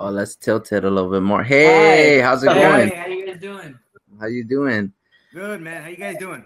Oh, let's tilt it a little bit more. Hey, Hi. how's it Hey, going? how you guys doing? How you doing? Good man. How you guys doing?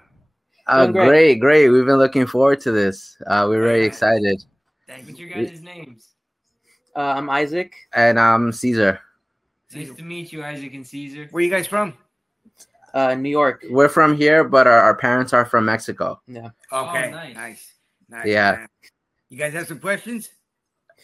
Uh, Doing great. great, great. We've been looking forward to this. Uh, we're very excited. Thank What's you. your guys' names? Uh, I'm Isaac. And I'm Caesar. Nice to meet you, Isaac and Caesar. Where you guys from? Uh, New York. We're from here, but our, our parents are from Mexico. Yeah. Okay. nice. nice. Nice. Yeah. man. You guys have some questions?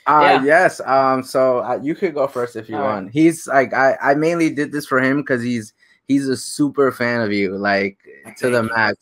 Uh, Yeah. yes. Um, so uh, you could go first if you All right. want. He's like, I, I mainly did this for him because he's he's a super fan of you, like to the you. max.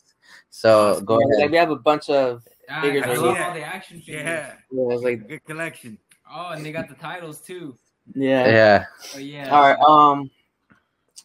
So Awesome. go Like ahead. we have a bunch of. Ah, Figures I love good. all the action figures. Yeah. Yeah, it's like Good collection. Oh, and they got the titles too. yeah. Yeah. Oh yeah. All right. Um,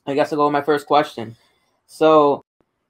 I guess I'll go with my first question. So,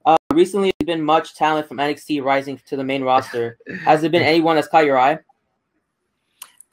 uh, recently there's been much talent from NXT rising to the main roster. Has there been anyone that's caught your eye?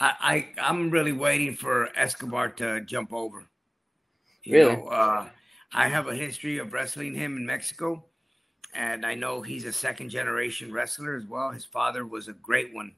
I, I I'm really waiting for Escobar to jump over. You Really? know, uh, I have a history of wrestling him in Mexico, and I know he's a second generation wrestler as well. His father was a great one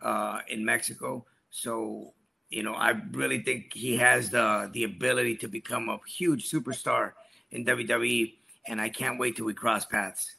uh, in Mexico, so you know I really think he has the the ability to become a huge superstar in WWE, and I can't wait till we cross paths.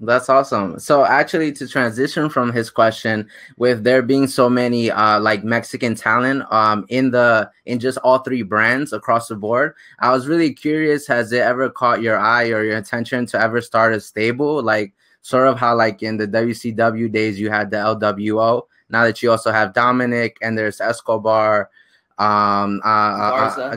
That's awesome. So actually to transition from his question with there being so many uh like Mexican talent um in the in just all three brands across the board, I was really curious has it ever caught your eye or your attention to ever start a stable like sort of how like in the WCW days you had the LWO, now that you also have Dominik and there's Escobar um uh, uh, Garza. uh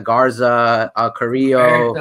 Garza, uh Carrillo.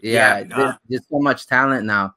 Yeah, Yeah, nah. there's, there's so much talent now.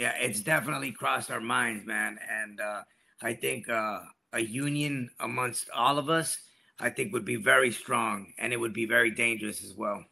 Yeah, it's definitely crossed our minds, man. And uh, I think uh, a union amongst all of us, I think, would be very strong and it would be very dangerous as well.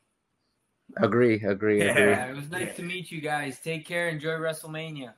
Agree, agree, Yeah. agree. yeah, it was nice to meet you guys. Take care. Enjoy WrestleMania.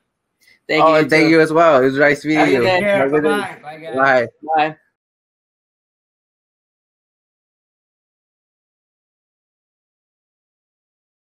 Thank oh, you. and thank too. you as well. It was nice meeting Have you. good day. Yeah, Have a good day. bye-bye. Bye guys. Bye. Bye.